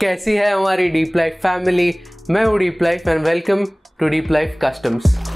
कैसी है हमारी डीप लाइफ फैमिली? मैं हूँ Deep Life and welcome to Deep Life Customs.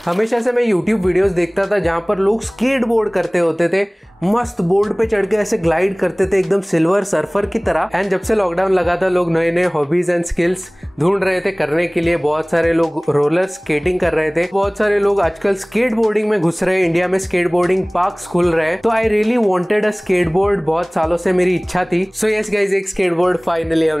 हमेशा से मैं YouTube वीडियोस देखता था जहाँ पर लोग स्केट बोर्ड करते होते थे, मस्त बोर्ड पे चढ़ के ऐसे ग्लाइड करते थे, एकदम सिल्वर सर्फर की तरह। एंड जब से लॉकडाउन लगा था, लोग नए नए हॉबीज एंड स्किल्स ढूंढ रहे थे करने के लिए। बहुत सारे लोग रोलर स्केटिंग कर रहे थे। बहुत सारे लोग आजकल स्केट बोर्डिंग में घुस रहे हैं। इंडिया में स्केट बोर्डिंग पार्क खुल रहे हैं। तो I really wanted a skateboard बहुत सालों से मेरी इच्छा थी। सो यस गाइज़ एक स्केट बोर्ड फाइनली हम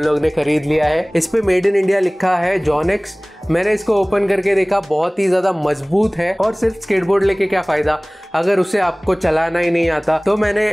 लोग ने खरीद लिया है। इस पे मेड इन इंडिया लिखा है जॉनेक्स मैंने इसको ओपन करके देखा, बहुत ही ज़्यादा मज़बूत है। और सिर्फ़ स्केटबोर्ड लेके क्या फ़ायदा? अगर उसे आपको चलाना ही नहीं आता। तो मैंने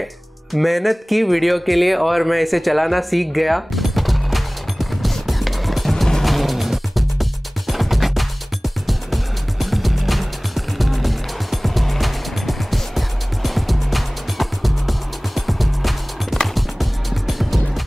मेहनत की वीडियो के लिए और मैं इसे चलाना सीख गया।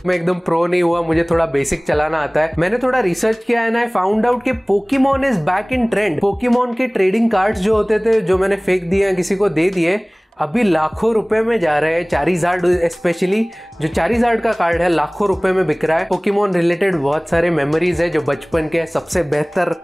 मैं एकदम प्रो नहीं हुआ, मुझे थोड़ा बेसिक चलाना आता है। मैंने थोड़ा रिसर्च किया है आई फाउंड आउट कि Pokemon is back in trend Pokemon के ट्रेडिंग कार्ड्स जो होते थे, जो मैंने फेंक दिए किसी को दे दिए, अभी लाखों रुपए में जा रहे हैं। चारीजार्ड स्पेशली जो चारीजार्ड का कार्ड है, लाखों रुपए में बिक रहा है। पोकीमोन रिलेटेड बहुत सारे मेमोरीज है जो बचपन के सबसे बेहतर।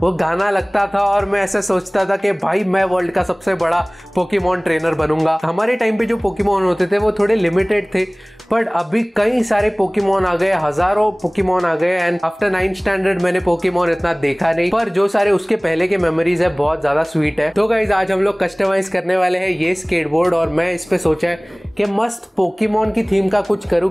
वो गाना लगता था और मैं ऐसे सोचता था कि भाई, मैं वर्ल्ड का सबसे बड़ा पोकीमोन ट्रेनर बनूँगा। हमारे टाइम पे जो पोकीमोन होते थे, वो थोड़े लिमिटेड थे। बट अभी कई सारे पोकीमोन आ गए, हज़ारों पोकीमोन आ गए एंड आफ्टर नाइन्थ स्टैंडर्ड मैंने पोकीमोन इतना देखा नहीं। पर जो सारे उसके पहले के मेमोरीज है, बहुत ज़्यादा स्वीट है। तो गाइज़ आज हम लोग कस्टमाइज करने वाले हैं ये स्केटबोर्ड और मैं इस पे सोचा है कि मस्त पोकीमोन की थीम का कुछ करूँ,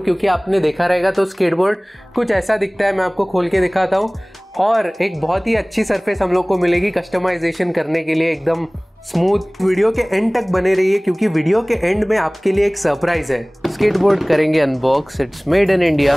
क्योंकि आपने देखा रहेगा तो स्केटबोर्ड कुछ ऐसा दिखता है, मैं आपको खोल के दिखाता हूँ। और एक बहुत ही अच्छी सरफेस हम लोग को मिलेगी कस्टमाइजेशन करने के लिए, एकदम स्मूथ वीडियो के एंड तक बने रहिए, क्योंकि वीडियो के एंड में आपके लिए एक सरप्राइज़ है। स्केटबोर्ड करेंगे unbox it's made in India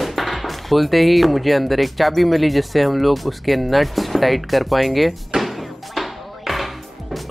खोलते ही मुझे अंदर एक चाबी मिली जिससे हम लोग उसके नट्स टाइट कर पाएँगे।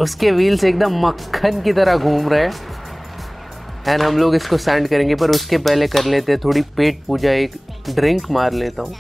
उसके व्हील्स एकदम मक्खन की तरह घूम रहे हैं। एंड हम लोग इसको सैंड करेंगे, पर उसके पहले कर लेते हैं थोड़ी पेट पूजा, एक ड्रिंक मार लेता हूँ।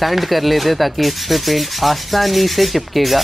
सैंड कर लेते ताकि इस पर पे पेंट आसानी से चिपकेगा।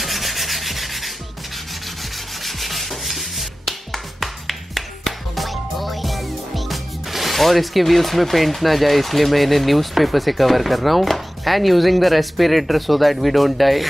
और इसके व्हील्स में पेंट ना जाए, इसलिए मैं इन्हें न्यूज़पेपर से कवर कर रहा हूँ and using the respirator so that we don't die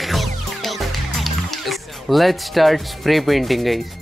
let's start spray painting guys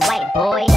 white boy.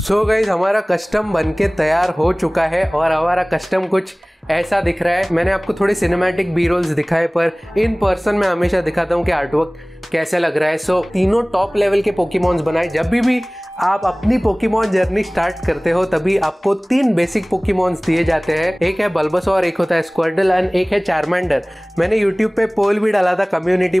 So so guys हमारा कस्टम बन के तैयार हो चुका है और हमारा कस्टम कुछ ऐसा दिख रहा है। मैंने आपको थोड़े सिनेमैटिक बी रोल्स दिखाए पर इन पर्सन मैं हमेशा दिखाता हूँ कि आर्टवर्क कैसे लग रहा है। सो so, तीनों टॉप लेवल के पोकीमॉन्स बनाए। जब भी भी आप अपनी पोकीमॉन जर्नी स्टार्ट करते हो तभी आपको तीन बेसिक पोकीमॉन्स दिए जाते हैं। एक है बल्बसौर एक होता है स्क्वर्डल एंड एक है चार्मेंडर मैंने यूट्यूब पे पोल भी डाला था कम्युनिटी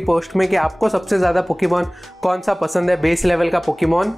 पोस्ट में कि आपको सबसे ज़्यादा पोकीमॉन कौन सा पसंद है बेस लेवल का पोकीमॉन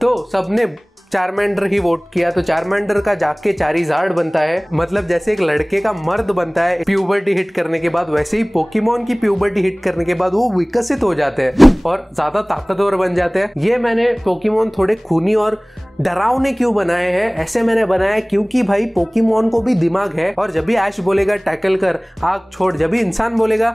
तो सबने चारमेंडर ही वोट किया तो चारमेंडर का जाके चारीजार्ड बनता है। मतलब जैसे एक लड़के का मर्द बनता है प्यूबर्टी हिट करने के बाद, वैसे ही पोकीमोन की प्यूबर्टी हिट करने के बाद वो विकसित हो जाते हैं और ज़्यादा ताकतवर बन जाते हैं। ये मैंने पोकीमोन थोड़े खूनी और डरावने क्यों बनाए हैं, ऐसे मैंने बनाया क्योंकि भाई पोकीमोन को भी दिमाग है और जब भी ऐश बोलेगा टैकल कर, आग छोड़, जब भी इंसान बोलेगा,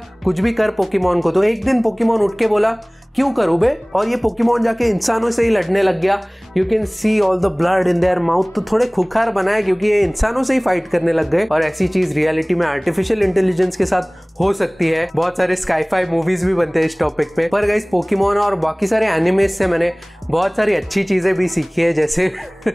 कुछ भी कर पोकीमोन को तो एक दिन पोकीमोन उठ के बोला क्यों करूँ बे? और ये पोकेमोन जाके इंसानों से ही लड़ने लग गया। You can see all the blood in their mouth तो थोड़े खुखार बनाए क्योंकि ये इंसानों से ही फाइट करने लग गए। और ऐसी चीज़ रियलिटी में आर्टिफिशियल इंटेलिजेंस के साथ हो सकती है। बहुत सारे स्काईफाई मूवीज़ भी बनते हैं इस टॉपिक पे। पर गाइस पोकेमोन और बाकी सारे एनिमेज से मैंने बहुत सारी अच्छी चीज़ें भी सीखी है, जैसे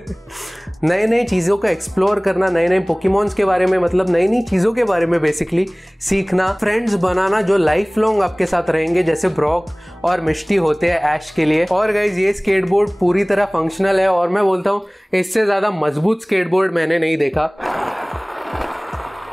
नए नए चीज़ों को एक्सप्लोर करना नए नए पोकीमोन्स के बारे में मतलब नई नई चीज़ों के बारे में बेसिकली सीखना। फ्रेंड्स बनाना जो लाइफ लॉन्ग आपके साथ रहेंगे, जैसे ब्रॉक और मिष्टी होते हैं ऐश के लिए। और गाइज़ ये स्केटबोर्ड पूरी तरह फंक्शनल है और मैं बोलता हूँ, इससे ज़्यादा मज़बूत स्केटबोर्ड मैंने नहीं देखा।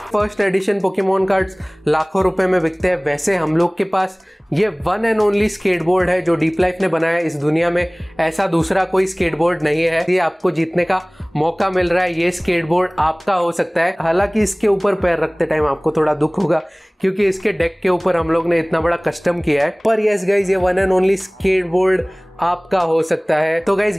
फ़र्स्ट एडिशन पोकेमोन कार्ड्स लाखों रुपए में बिकते हैं वैसे हम लोग के पास। ये वन एंड ओनली स्केटबोर्ड है जो डीप लाइफ ने बनाया इस दुनिया में। ऐसा दूसरा कोई स्केटबोर्ड नहीं है। ये आपको जीतने का मौका मिल रहा है। ये स्केटबोर्ड आपका हो सकता है। हालाँकि इसके ऊपर पैर रखते टाइम आपको थोड़ा दुख होगा, क्योंकि इसके डेक के ऊपर हम लोग ने इतना बड़ा कस्टम किया है। पर यस गाइज़ ये वन एंड ओनली स्केटबोर्ड आपका हो सकता है। तो गाइज़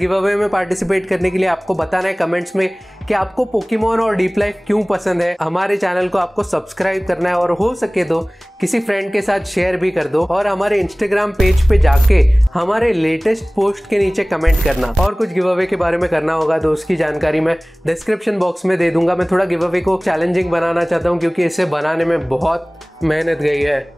गिव अवे में पार्टिसिपेट करने के लिए आपको बताना है कमेंट्स में कि आपको पोकेमोन और डीप लाइफ क्यों पसंद है। हमारे चैनल को आपको सब्सक्राइब करना है और हो सके तो किसी फ्रेंड के साथ शेयर भी कर दो और हमारे इंस्टाग्राम पेज पे जाके हमारे लेटेस्ट पोस्ट के नीचे कमेंट करना। और कुछ गिव अवे के बारे में करना होगा तो उसकी जानकारी मैं डिस्क्रिप्शन बॉक्स में दे दूँगा। मैं थोड़ा गिव अवे को चैलेंजिंग बनाना चाहता हूँ क्योंकि इसे बनाने में बहुत मेहनत गई है।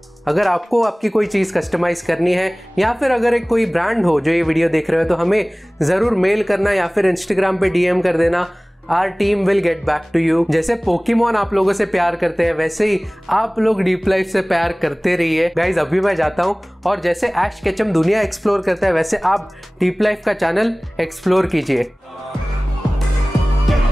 अगर आपको आपकी कोई चीज़ कस्टमाइज़ करनी है, या फिर अगर एक कोई ब्रांड हो जो ये वीडियो देख रहे हो तो हमें ज़रूर मेल करना या फिर इंस्टाग्राम पे डीएम कर देना। Our team will get back to you जैसे पोकीमोन आप लोगों से प्यार करते हैं, वैसे ही आप लोग डीप लाइफ से प्यार करते रहिए। गाइज़ अभी मैं जाता हूँ और जैसे एश केचम दुनिया एक्सप्लोर करता है, वैसे आप डीप लाइफ का चैनल एक्सप्लोर कीजिए।